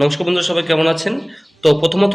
নমস্কার বন্ধুরা, সবাই কেমন আছেন? তো প্রথমত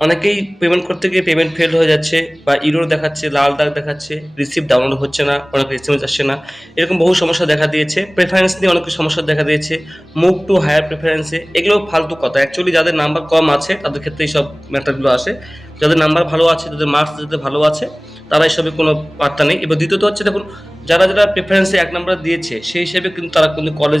অনেকেই পেমেন্ট করতে গিয়ে পেমেন্ট ফেল হয়ে যাচ্ছে বা ইরোর দেখাচ্ছে, লাল দাগ দেখাচ্ছে রিসিভ ডাউনলোড হচ্ছে না অনেক এসএমএস আসছে না, এরকম বহু সমস্যা দেখা দিয়েছে। প্রেফারেন্স নিয়ে অনেক সমস্যা দেখা দিয়েছে মুভ টু হায়ার প্রেফারেন্সে এগুলো ফালতু কথা। অ্যাকচুয়ালি যাদের নাম্বার কম আছে, তাদের ক্ষেত্রে এইসব ম্যাটারগুলো আসে। যাদের নাম্বার ভালো আছে যাদের মার্কস যাদের ভালো আছে, তারা এসবে কোনো বার্তা নেই। এবার দ্বিতীয়ত হচ্ছে দেখুন যারা যারা প্রেফারেন্সে এক নাম্বার দিয়েছে, সেই হিসেবে কিন্তু তারা কিন্তু কলেজ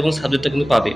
এবং সাবজেক্টটা কিন্তু পাবে।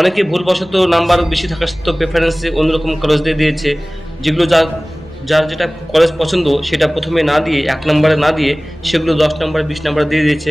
অনেকে ভুলবশত নাম্বার বেশি থাকা সত্ত্বেও প্রেফারেন্সে অন্যরকম কলেজ দিয়ে দিয়েছে, যেগুলো যা, যার যেটা কলেজ পছন্দ, সেটা প্রথমে না দিয়ে, এক নম্বরে না দিয়ে, সেগুলো দশ নম্বরে বিশ নম্বরে দিয়ে দিয়েছে।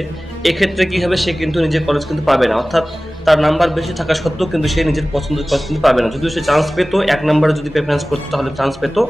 এক্ষেত্রে কী হবে, সে কিন্তু নিজের কলেজ কিন্তু পাবে না। অর্থাৎ তার নাম্বার বেশি থাকা সত্ত্বেও কিন্তু সে নিজের পছন্দের কলেজ কিন্তু পাবে না। যদিও সে চান্স পেতো, এক নাম্বারে যদি প্রেফারেন্স করতো তাহলে চান্স পেতো,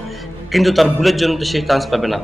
কিন্তু তার ভুলের জন্য সে চান্স পাবে না।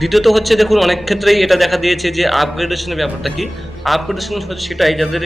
দ্বিতীয়ত হচ্ছে দেখুন, অনেক ক্ষেত্রেই এটা দেখা দিয়েছে যে আপগ্রেডেশনের ব্যাপারটা কি? আপগ্রেডেশন হচ্ছে সেটাই যাদের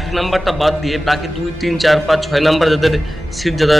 এক নাম্বারটা বাদ দিয়ে বাকি দুই, তিন, চার, পাঁচ, ছয় নাম্বার যাদের সিট যারা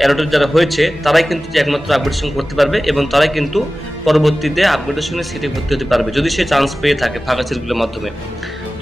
অ্যালোটেড যারা হয়েছে, তারাই কিন্তু একমাত্র আপগ্রেডেশন করতে পারবে এবং তারাই কিন্তু পরবর্তীতে আপগ্রেডেশনের সিটে ভর্তি হতে পারবে, যদি সে চান্স পেয়ে থাকে ফাঁকা সিটগুলোর মাধ্যমে।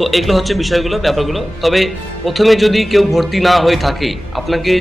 তো এগুলো হচ্ছে বিষয়গুলো, ব্যাপারগুলো। তবে প্রথমে যদি কেউ ভর্তি না হয়ে থাকে, আপনাকে,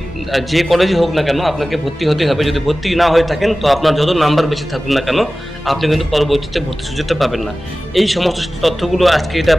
যে কলেজে হোক না কেন, আপনাকে ভর্তি হতে হবে। যদি ভর্তি না হয়ে থাকেন, তো আপনার যত নাম্বার বেশি থাকুন না কেন, আপনি কিন্তু পরবর্তীতে ভর্তি সুযোগটা পাবেন না। এই সমস্ত তথ্যগুলো আজকে এটা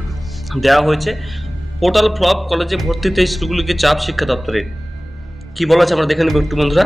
দেওয়া হয়েছে। পোর্টাল ফ্লপ কলেজে ভর্তিতে স্কুলগুলিকে চাপ শিক্ষা দপ্তরের কি বলা আছে আমরা দেখে নেব একটু, বন্ধুরা।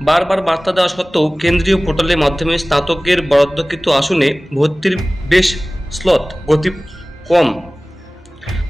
বারবার বার্তা দেওয়া সত্ত্বেও কেন্দ্রীয় পোর্টালের মাধ্যমে স্নাতকের বরাদ্দকৃত আসনে ভর্তির বেশ স্লট গতি কম।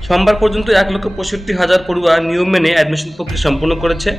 সোমবার পর্যন্ত এক লক্ষ পঁয়ষট্টি হাজার পড়ুয়া নিয়ম মেনে অ্যাডমিশন প্রক্রিয়া সম্পন্ন করেছে।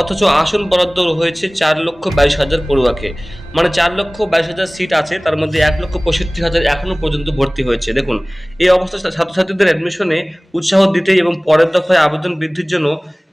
অথচ আসন বরাদ্দ হয়েছে চার লক্ষ বাইশ হাজার পড়ুয়াকে। মানে চার লক্ষ বাইশ হাজার সিট আছে, তার মধ্যে এক লক্ষ পঁয়ষট্টি হাজার এখনও পর্যন্ত ভর্তি হয়েছে। দেখুন, এই অবস্থায় ছাত্রছাত্রীদের অ্যাডমিশনে উৎসাহ দিতে এবং পরের দফায় আবেদন বৃদ্ধির জন্য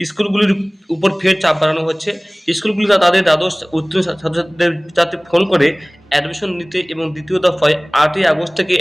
স্কুলগুলির উপর ফের চাপ বাড়ানো হচ্ছে। স্কুলগুলি তাদের দ্বাদশ, উত্তীর্ণ ছাত্রছাত্রীদের যাতে ফোন করে অ্যাডমিশন নিতে এবং দ্বিতীয় দফায় আটই আগস্ট থেকে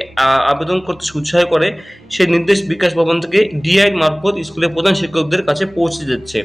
আবেদন করতে উৎসাহ করে, সেই নির্দেশ বিকাশ ভবন থেকে ডিআই মারফত স্কুলের প্রধান শিক্ষকদের কাছে পৌঁছে যাচ্ছে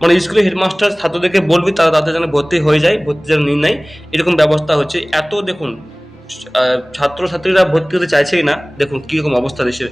মানে স্কুলের হেডমাস্টার, ছাত্রদেরকে বলবে তারা তাদের যেন ভর্তি হয়ে যায়, ভর্তি যেন নির্ণয় এরকম ব্যবস্থা হচ্ছে। এত দেখুন ছাত্রছাত্রীরা ভর্তি হতে চাইছেই না, দেখুন কীরকম অবস্থা দেশের।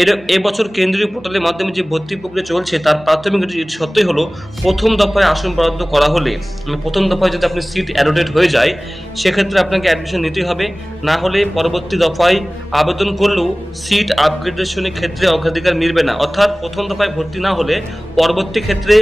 এর, এবছর কেন্দ্রীয় পোর্টালের মাধ্যমে যে ভর্তি প্রক্রিয়া চলছে, তার প্রাথমিক সত্যই হলো, প্রথম দফায় আসন বরাদ্দ করা হলে মানে প্রথম দফায় যদি আপনি সিট অ্যালোটেড হয়ে যায়, সেক্ষেত্রে আপনাকে অ্যাডমিশন নিতে হবে। না হলে পরবর্তী দফায় আবেদন করলেও সিট আপগ্রেডেশনের ক্ষেত্রে অগ্রাধিকার মিলবে না। অর্থাৎ প্রথম দফায় ভর্তি না হলে পরবর্তী ক্ষেত্রে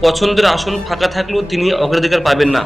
পছন্দের আসন ফাঁকা থাকলেও তিনি অগ্রাধিকার পাবেন না।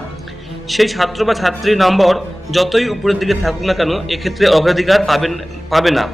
সেই ছাত্র বা ছাত্রীর নম্বর যতই উপরের দিকে থাকুক না কেন, এক্ষেত্রে অগ্রাধিকার পাবেন, পাবে না।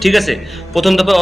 ঠিক আছে? প্রথম দফা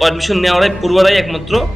অ্যাডমিশন নেওয়ারাই পূর্বরাই একমাত্র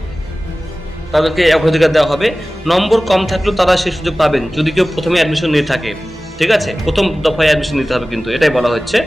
তাদেরকে অগ্রাধিকার দেওয়া হবে। নম্বর কম থাকলেও তারা সেই সুযোগ পাবেন, যদি কেউ প্রথমে অ্যাডমিশন নিয়ে থাকে। ঠিক আছে? প্রথম দফায় অ্যাডমিশন নিতে হবে কিন্তু, এটাই বলা হচ্ছে।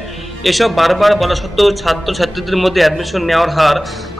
এসব বারবার বলা সত্ত্বেও ছাত্র ছাত্রীদের মধ্যে অ্যাডমিশন নেওয়ার হার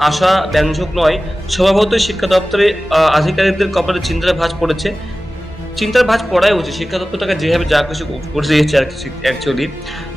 আশা ব্যঞ্জক নয়। স্বভাবতই শিক্ষা দপ্তরে আধিকারিকদের কপালে চিন্তার ভাঁজ পড়েছে। চিন্তার ভাঁজ পড়াই উচিত। শিক্ষা দপ্তরটাকে যেভাবে যা কিছু করে দিয়েছে আর অ্যাকচুয়ালি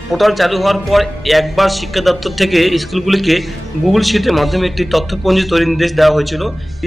পোর্টাল চালু হওয়ার পর একবার শিক্ষা দপ্তর থেকে স্কুলগুলিকে গুগল শিটের মাধ্যমে একটি তথ্যপঞ্জি তৈরির নির্দেশ দেওয়া হয়েছিল।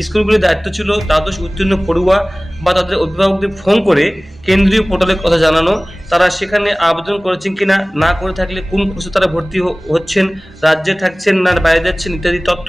স্কুলগুলির দায়িত্ব ছিল দ্বাদশ, উত্তীর্ণ, পড়ুয়া বা তাদের অভিভাবকদের ফোন করে কেন্দ্রীয় পোর্টালের কথা জানানো, তারা সেখানে আবেদন করেছেন কিনা, না করে থাকলে কোন কোর্সে তারা ভর্তি হচ্ছেন, রাজ্যে থাকছেন না, বাইরে যাচ্ছেন ইত্যাদি তথ্য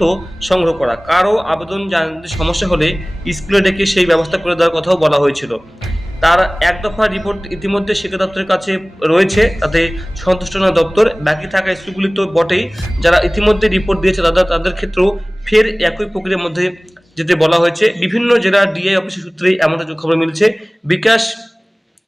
সংগ্রহ করা। কারও আবেদন জানাতে সমস্যা হলে স্কুলে ডেকে সেই ব্যবস্থা করে দেওয়ার কথাও বলা হয়েছিল। তার এক দফা রিপোর্ট ইতিমধ্যে শিক্ষা দপ্তরের কাছে রয়েছে। তাতে সন্তুষ্ট নয় দপ্তর, বাকি থাকা স্কুলগুলি তো বটেই। যারা ইতিমধ্যে রিপোর্ট দিয়েছে, তাদের তাদের ক্ষেত্রেও ফের একই প্রক্রিয়ার মধ্যে যেতে বলা হয়েছে। বিভিন্ন জেলা ডিআই অফিসের সূত্রে এমনটা খবর মিলছে। বিকাশ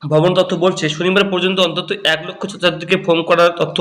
ভবন তথ্য বলছে, শনিবার পর্যন্ত অন্তত এক লক্ষ ছাত্রছাত্রীকে ফোন করার তথ্য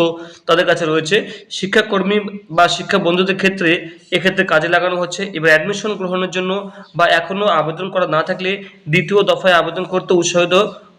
তাদের কাছে রয়েছে। শিক্ষাকর্মী বা শিক্ষা বন্ধুদের ক্ষেত্রে এক্ষেত্রে কাজে লাগানো হচ্ছে। এবার অ্যাডমিশন গ্রহণের জন্য বা এখনও আবেদন করা না থাকলে দ্বিতীয় দফায় আবেদন করতে উৎসাহিত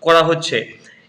করা হচ্ছে।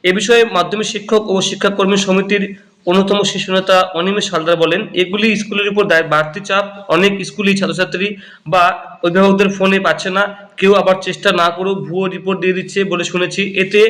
এ বিষয়ে মাধ্যমিক শিক্ষক ও শিক্ষাকর্মী সমিতির অন্যতম শীর্ষ নেতা অনিমেষ হালদার বলেন, এগুলি স্কুলের উপর দায়, বাড়তি চাপ, অনেক স্কুলই ছাত্রছাত্রী বা অভিভাবকদের ফোনে পাচ্ছে না। কেউ আবার চেষ্টা না করেও ভুয়ো রিপোর্ট দিয়ে দিচ্ছে বলে শুনেছি। এতে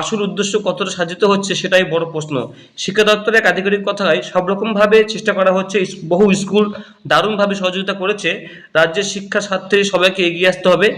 আসল উদ্দেশ্য কতটা সাজিত হচ্ছে সেটাই বড় প্রশ্ন। শিক্ষা দপ্তরের আধিকারিক কথায় সব রকমভাবে চেষ্টা করা হচ্ছে বহু স্কুল দারুণভাবে সহযোগিতা করেছে। রাজ্যের শিক্ষা স্বার্থে সবাইকে এগিয়ে আসতে হবে।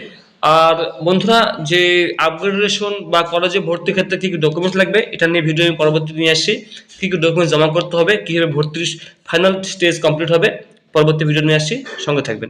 আর বন্ধুরা, যে আপগ্রেডেশন বা কলেজে ভর্তির ক্ষেত্রে কী কী ডকুমেন্টস লাগবে, এটা নিয়ে ভিডিও আমি পরবর্তী নিয়ে আসছি। কী কী ডকুমেন্টস জমা করতে হবে, কীভাবে ভর্তির ফাইনাল স্টেজ কমপ্লিট হবে, পরবর্তী ভিডিও নিয়ে আসছি। সঙ্গে থাকবেন।